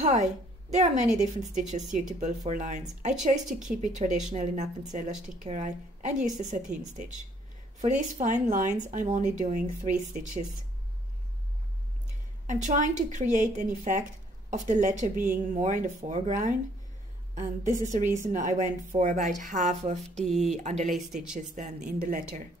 Hi, there are many different stitches suitable for lines. I chose to keep it traditional in Appenzeller Stickerei and use the sateen stitch. For these fine lines I'm only doing three stitches. I'm trying to create an effect of the letter being more in the foreground and this is the reason I went for about half of the underlay stitches than in the letter.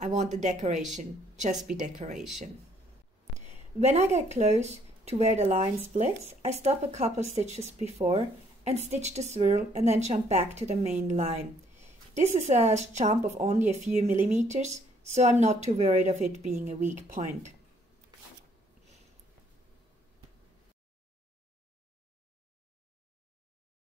I want the decoration just be decoration. When I get close to where the line splits, I stop a couple stitches before and stitch the swirl and then jump back to the main line. This is a jump of only a few millimeters, so I'm not too worried of it being a weak point.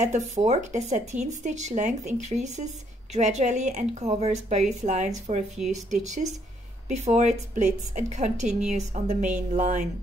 At the fork, the sateen stitch length increases gradually and covers both lines for a few stitches before it splits and continues on the main line.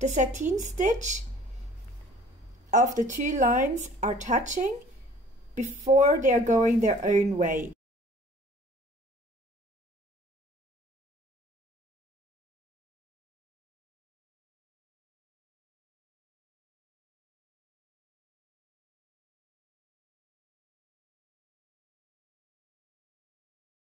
The sateen stitch of the two lines are touching before they are going their own way.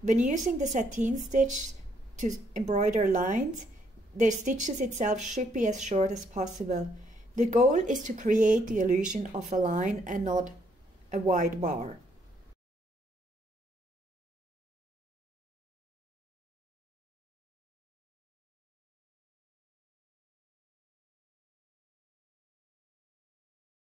When using the sateen stitch to embroider lines, the stitches itself should be as short as possible. The goal is to create the illusion of a line and not a wide bar.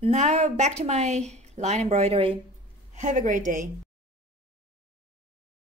Now back to my line embroidery. Have a great day.